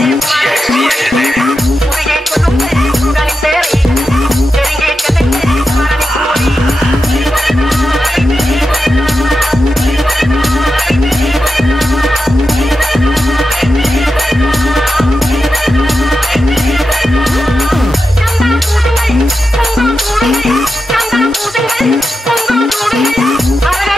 DJ.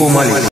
Informally